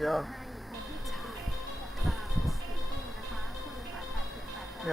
โยโย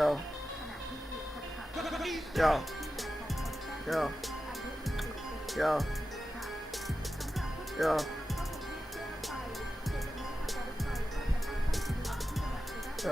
โยโยโยโยโย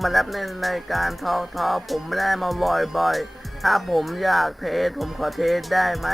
มารับในรายการทอทอผมไม่ได้มาบ่อยๆ ถ้าผมอยากเทสผมขอเทสได้ไหม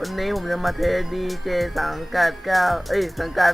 วันนี้ผมจะมาเทดีเจสังกัดเก้าเอ้ย สังกัด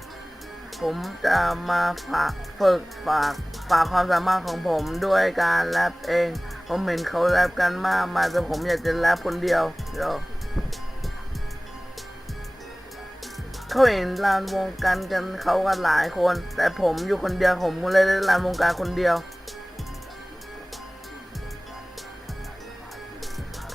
45ผมจะมาฝากฝึกฝากฝากความสามารถของผมด้วยการแรปเอง ผมเห็นเขาแรปกันมากมาแต่ผมอยากจะแรปคนเดียวเดี๋ยวเขาเห็นลานวงการกันเขากันหลายคน แต่ผมอยู่คนเดียวผมก็เลยได้ลานวงการคนเดียว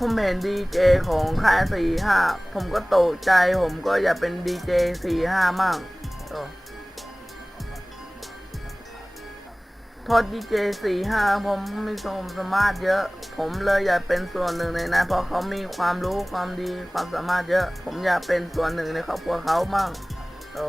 ผมเห็นดีเจของค่ายสี่ห้าผมก็ตกใจผมก็อยากเป็นดีเจสี่ห้ามั่งโอ้โทษดีเจสี่ห้าผมไม่สมสามารถเยอะ ผมเลยอยากเป็นส่วนหนึ่งในนั้นเพราะเขามีความรู้ความดีความสามารถเยอะ ผมอยากเป็นส่วนหนึ่งในครอบครัวเขามั่งโอ้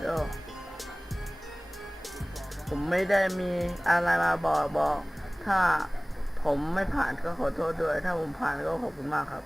โอ้ผมไม่ได้มีอะไรมาบอกบอกถ้า ผมไม่ผ่านก็ขอโทษด้วย ถ้าผมผ่านก็ขอบคุณมากครับ